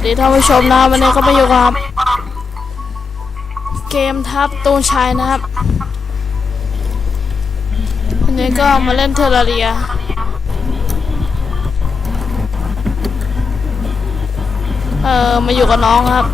วัสดีท่านผู้ชมนะครับวันนี้ก็มาอยู่กับเกมทับตูนชัยนะครับวันนี้ก็มาเล่นเทอร์ราเรียเออมาอยู่กับน้องครับ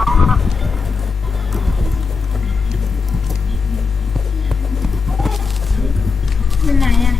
อยู่ไหนอะ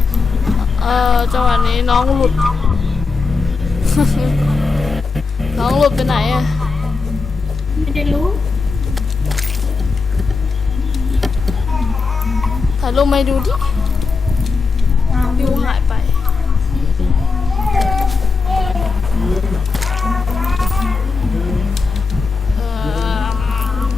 เออจังหวะนี้น้องหลุด น้องหลุดไปไหนอะไม่ได้รู้ถ่ายรูปมาให้ดูดิอ้าวยูหายไป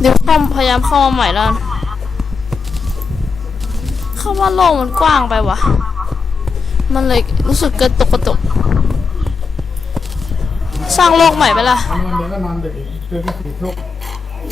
เดิวเข้าพยายามเข้ามาใหม่แล้วเข้าว่าโลกมันกว้างไปวะมันเลยรู้สึกกระตุกกระตุก สร้างโลกใหม่ไปละ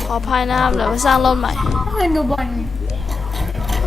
ขออภัยนะครับเดี๋ยวไปสร้างโลกใหม่เพื่อนดูบอล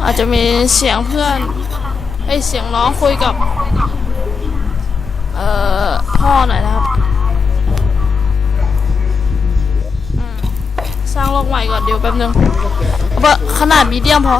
อาจจะมีเสียงเพื่อนไอยเสียงน้องคุยกับ เอ่อพ่อหน่อยนะครับ สร้างโลกใหม่ก่อนเดี๋ยวแป๊บนึงเอาขนาดมีเดียมพอ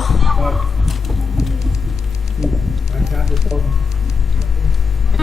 เอ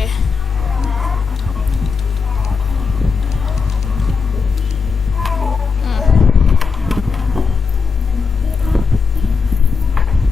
้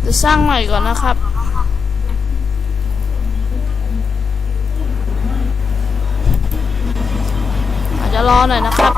จะสร้างใหม่ก่อนนะครับ อาจจะรอหน่อยนะครับ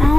เอ้า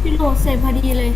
พี่โหลดเสร็จพอดีเลย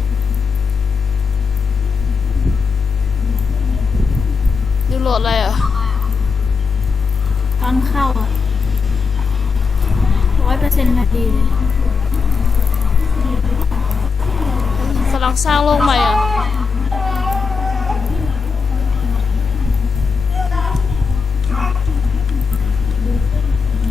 ดูโหลดอะไรอะ ตอนเข้าอะร้อยเปอร์เซ็นต์พอดีเลยกำลังสร้างโลกใหม่อะ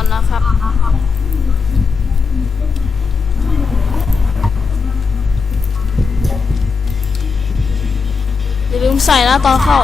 อนนะครับอย่าลืมใส่นะตอนเข้า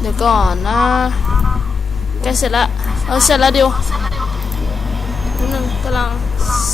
เดี๋ยวก่อนนะใกล้เสร็จแล้วเออเสร็จแล้วเดียวนึงกำลัง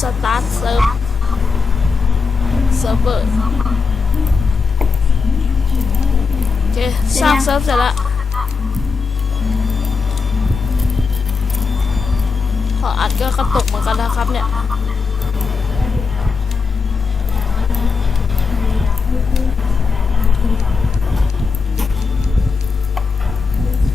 สตาร์ทเซิร์ฟ เซิร์ฟเวอร์โอเคสร้างเซิร์ฟเสร็จแล้วพออัดก็กระตุกเหมือนกันนะครับเนี่ย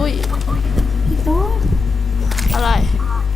อุ้ยอุ้ยพี่โต้อะไร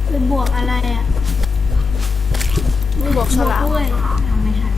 หรือบวกอะไรอะนี่บอกฉลามบวกด้วยทำไม่ทัน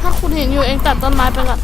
ถ้าคุณเห็นอยู่เองตัดต้นไม้ไปก่อน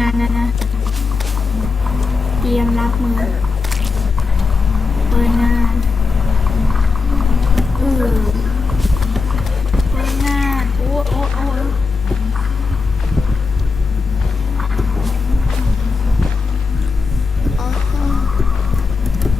งานนะนะเตรียมรับมือเปิดงานอือเปิดงานโอ้โอ้โอ้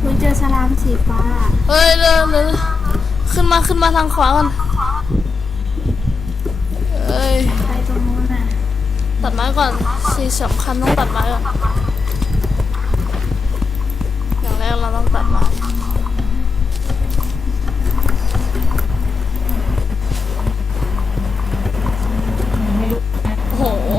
หนูเจอสลามสีฟ้า เฮ้ยเร็วเร็วขึ้นมาขึ้นมาทางขวาก่อนเอ้ย ไปตรงนู้นน่ะ ตัดไม้ก่อน สิ่งสำคัญต้องตัดไม้ก่อน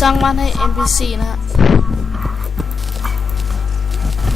สร้างบ้านให้ NPC นะฮะ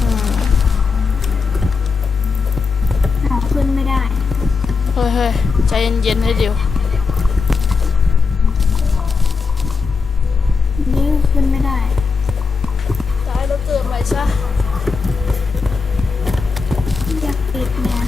อืมเอาขึ้นไม่ได้ เฮ้ยเฮ้ยใจเย็นๆให้เดียวนี่ขึ้นไม่ได้ ตายแล้วเกิดใหม่ซะอยากติดเนี่ย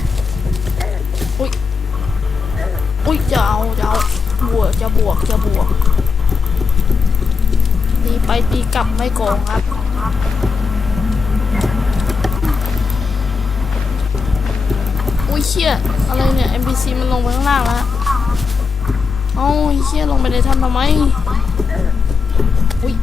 อุ้ยอุ้ยจะเอาจะเอาบวกจะบวกจะบวก ตีไปตีกลับไม่โกงครับ อุ้ยเชี่ยอะไรเนี่ย NPC มันลงไปข้างล่างแล้วเอ้าไอ้เชี่ยลงไปในถ้ำทำไม อุ้ย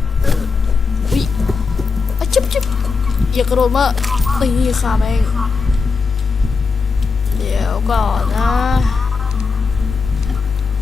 อุ้ยอะจิ๊บจิ๊บอย่ากระโดดมาตีขาแม่งเดี๋ยวก่อนนะ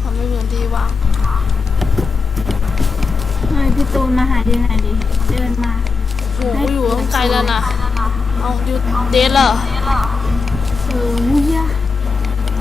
ทำให้พื้นที่ว่าง พี่ตูนมาหาดีหน่อยดิ เดินมาโอ้โหกูอยู่ตั้งไกลแล้วนะเอาอยู่เดทเหรอเออวุ้ยอะ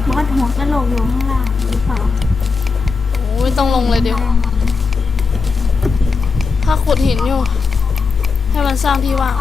บอสหัวกะโหลกอยู่ข้างล่างหรือเปล่าโอ้ไม่ต้องลงเลยเดี๋ยว ถ้าขุดหินอยู่ ให้มันสร้างที่ว่าง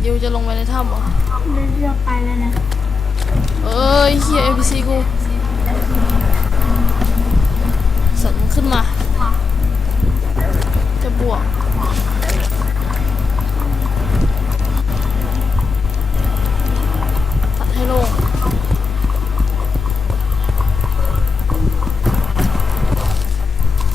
เดี๋ยวจะลงไปในถ้ำเหรอเลือกไปแล้วนะ เอ้ยเฮีย NPC กู สนขึ้นมา จะบวก ตัดให้โล่ง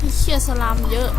มีเชี่ยสลามเยอะ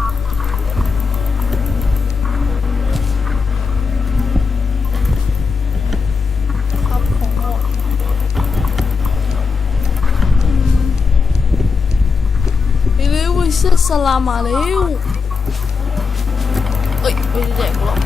สลามาเร็วเอ้ยไม่ได้แจกหรอก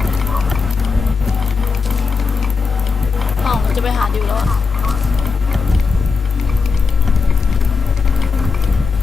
เอ้ามันจะไปหาดิวแล้วอะ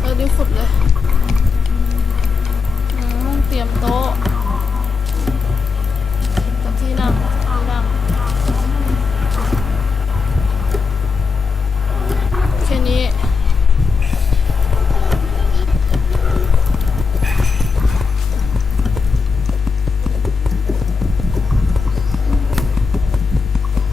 เออดิวขุดเลย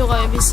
nyo kay ABC.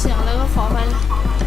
เสียงแล้วก็ขอไป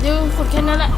ยืมขุดแค่นั้นแหละ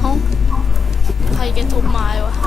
เอ้าใครแกทุบไม้วะ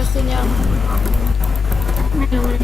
จะขึ้นยัง ไม่รู้เลย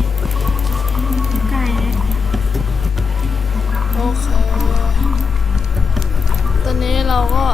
ไก่เลยโอเค ตอนนี้เราก็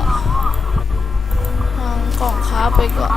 วางกล่องค้าไปก่อน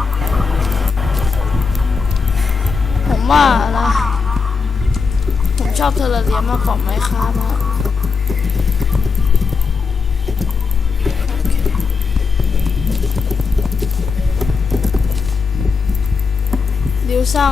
ผมว่านะผมชอบเทอร์เรียมากกว่าไม้ค้านะ ดิวสร้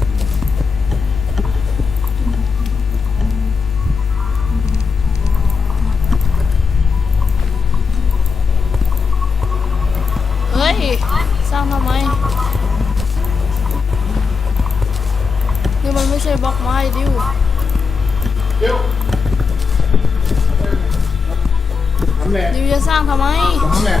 แหละดิวจะสร้างทำไมทำแหละ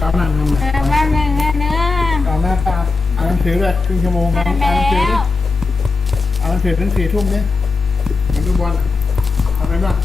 ตามนั่งทำแหเอละอแม่แม่แม่เนื้อตามหน้าตาอ่านหนังสือเลยครึ่งชั่วโมงแม่อ่านหแม่นังสือแล้ดิวอ่านหนังสือถึงสี่ทุ่มเนี่ยเหมือนดูบอลอะทำไมบ้าง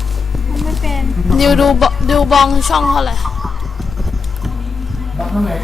มันไม่เป็นดิวดูบดิวบองช่องเท่าไหร่ตามเท่าไหร่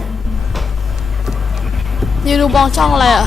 ดิวดูบองช่องอะไรอะ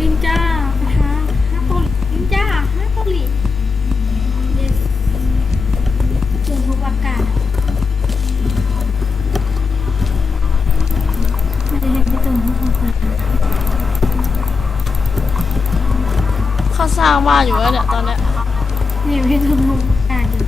ลินจ้าไปหาฮาโปลิลินจ้าฮาโปลิเดสเสียงทุกอากาศไม่ได้เห็นที่ตรงทุกอากาศเขาสร้างบ้านอยู่แล้วเนี่ยตอนเนี้ยนี่พี่ตุ้มอ่านอยู่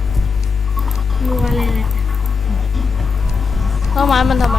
รัวเลยแหละแล้วไม้มันทำไม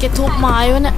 แกทุบไม้วะเนี่ย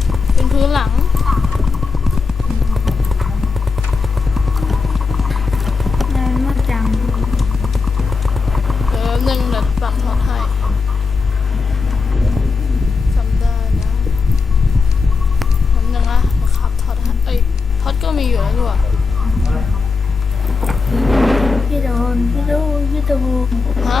ตูนฮะ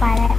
ไปแล้ว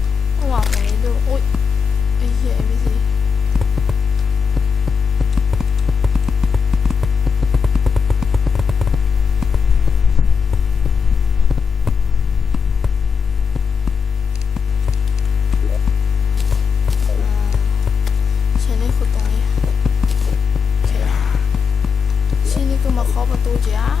จัง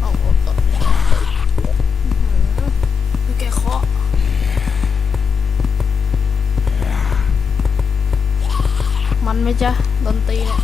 โอ้โหตดูแกเคาะมันไหมจ๊ะดนตรีเนี่ย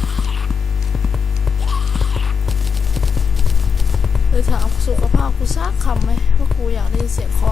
เลยถามสุขภาพกูซักคำไหมว่ากูอยากได้เสียงเคา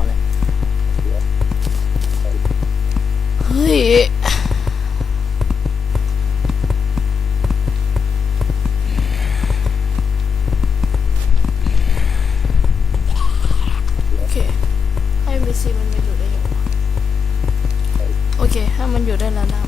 ได้แล้วนะ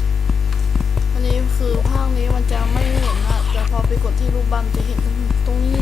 อันนี้คือภาคนี้มันจะไม่เห็นนะแต่พอไปกดที่รูปบัมจะเห็นตรงนี้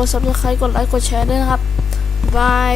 กดซับสไครต์กดไลค์กดแชร์ด้วยนะครับบาย